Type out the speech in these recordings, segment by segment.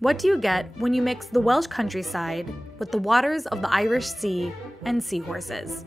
What do you get when you mix the Welsh countryside with the waters of the Irish Sea and seahorses?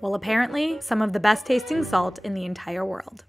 Well, apparently, some of the best tasting salt in the entire world.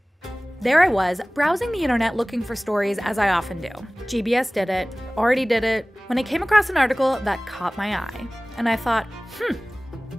There I was, browsing the internet looking for stories as I often do. GBS did it, already did it, when I came across an article that caught my eye. And I thought, hmm,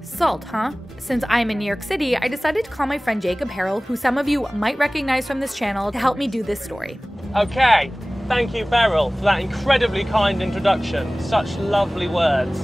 salt, huh? Since I'm in New York City, I decided to call my friend Jacob Harrell, who some of you might recognize from this channel, to help me do this story. Okay, thank you, Beryl, for that incredibly kind introduction. Such lovely words.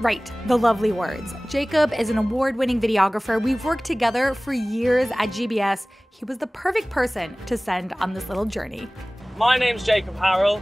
Right, the lovely words. Jacob is an award winning videographer. We've worked together for years at GBS. He was the perfect person to send on this little journey. My name's Jacob Harrell,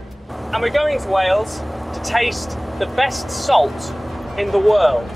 and we're going to Wales to taste the best salt in the world.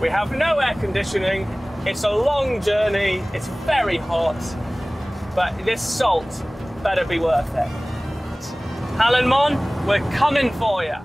We have no air conditioning, it's a long journey, it's very hot, but this salt better be worth it. Halen Môn, we're coming for you.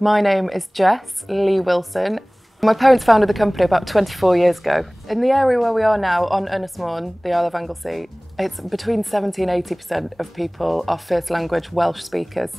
My name is Jess Lea-Wilson. My parents founded the company about 24 years ago. In the area where we are now, on Ynys Môn, the Isle of Anglesey, it's between 70 and 80% of people are first language Welsh speakers.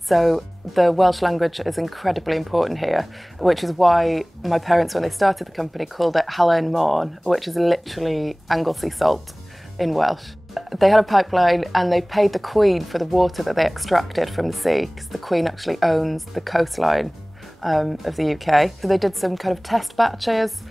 So the Welsh language is incredibly important here, which is why my parents, when they started the company, called it Halen Môn, which is literally Anglesey salt in Welsh. They had a pipeline and they paid the Queen for the water that they extracted from the sea because the Queen actually owns the coastline um, of the UK. So they did some kind of test batches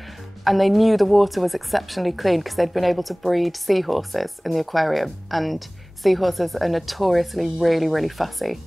and they knew the water was exceptionally clean because they'd been able to breed seahorses in the aquarium and seahorses are notoriously really, really fussy.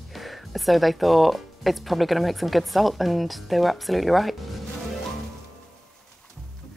So they thought it's probably going to make some good salt and they were absolutely right.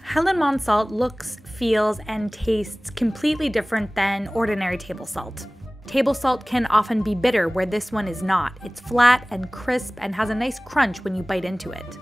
Halen Môn salt looks, feels, and tastes completely different than ordinary table salt. Table salt can often be bitter, where this one is not. It's flat and crisp and has a nice crunch when you bite into it.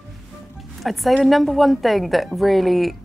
I'd say the number one thing that really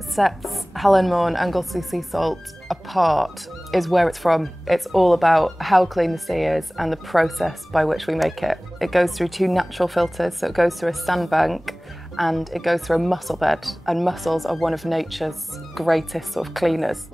sets Halen Môn Anglesey sea salt apart is where it's from. It's all about how clean the sea is and the process by which we make it. It goes through two natural filters, so it goes through a sandbank and it goes through a mussel bed and mussels are one of nature's greatest sort of cleaners.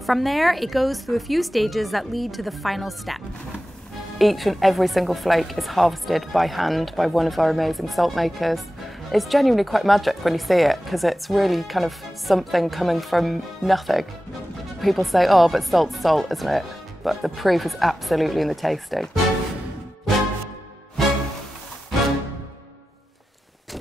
From there, it goes through a few stages that lead to the final step. Each and every single flake is harvested by hand by one of our amazing salt makers. It's genuinely quite magic when you see it because it's really kind of something coming from nothing. People say, oh, but salt's salt, isn't it? But the proof is absolutely in the tasting.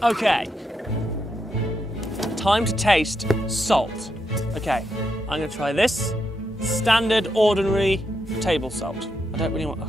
Okay, time to taste salt. Okay, I'm gonna try this. Standard, ordinary table salt. I don't really want.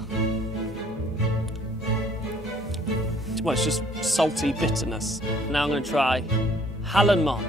Well, it's just salty bitterness. Now I'm gonna try Halen Môn.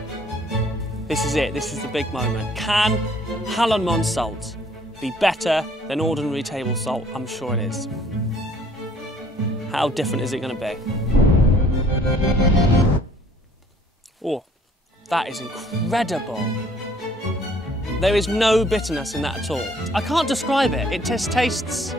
This is it, this is the big moment. Can Halen Môn salt be better than ordinary table salt? I'm sure it is. How different is it gonna be? Oh, that is incredible. There is no bitterness in that at all. I can't describe it. It just tastes...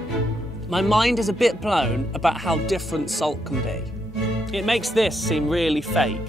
My mind is a bit blown about how different salt can be. It makes this seem really fake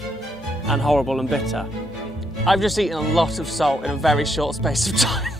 and horrible and bitter. I've just eaten a lot of salt in a very short space of time.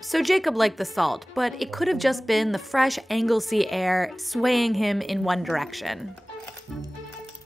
So Jacob liked the salt, but it could have just been the fresh Anglesey air swaying him in one direction.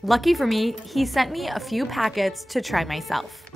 Lucky for me, he sent me a few packets to try myself.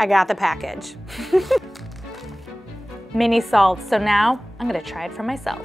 I got the package. Mini salt, so now I'm gonna try it for myself.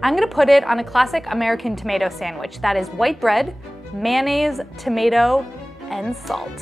I'm gonna put it on a classic American tomato sandwich. That is white bread, mayonnaise, tomato, and salt.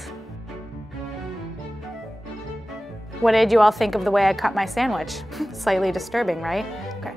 What did you all think of the way I cut my sandwich? Slightly disturbing, right? Okay.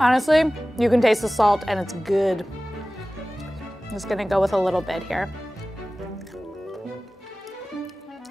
Honestly, you can taste the salt and it's good. I'm just gonna go with a little bit here.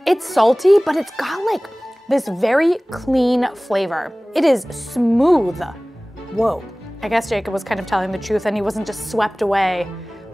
It's salty, but it's got like this very clean flavor. It is smooth. Whoa. I guess Jacob was kind of telling the truth and he wasn't just swept away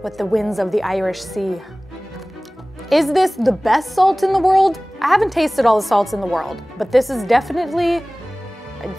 with the winds of the Irish Sea. Is this the best salt in the world? I haven't tasted all the salts in the world, but this is definitely,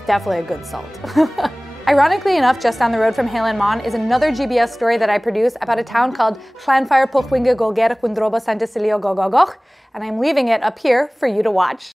definitely a good salt. Ironically enough, just down the road from Halen Môn is another GBS story that I produce about a town called Pwllgwyngyllgogerychwyrndrobwllllantysiliogogogoch, and I'm leaving it up here for you to watch.